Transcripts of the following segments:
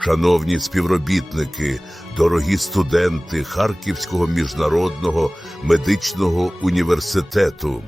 Шановні співробітники, дорогі студенти Харківського міжнародного медичного університету.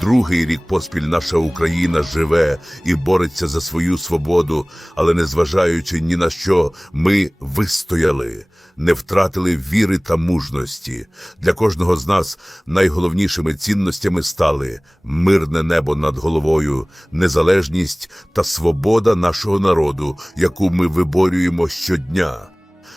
Другий рік поспіль наша Україна живе і бореться за свою свободу, але незважаючи ні на що, ми вистояли, не втратили віри та мужності. Для кожного з нас найголовнішими цінностями стали мирне небо над головою, незалежність та свобода нашого народу, яку ми виборюємо щодня.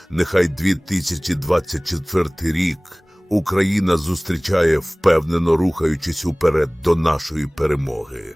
Нехай 2024 рік Україна зустрічає впевнено рухаючись уперед до нашої перемоги.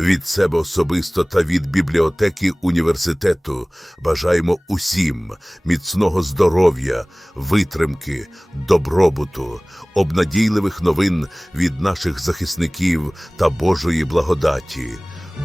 Від себе особисто та від бібліотеки університету бажаємо усім міцного здоров'я, витримки, добробуту, обнадійливих новин від наших захисників та Божої благодаті.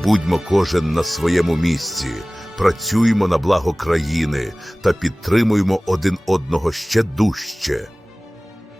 Будьмо кожен на своєму місці, працюємо на благо країни та підтримуємо один одного ще дужче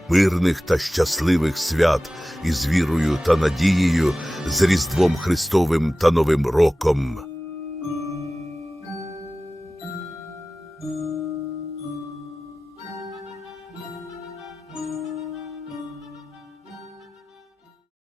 мирних та щасливих свят із вірою та надією, з Різдвом Христовим та Новим роком.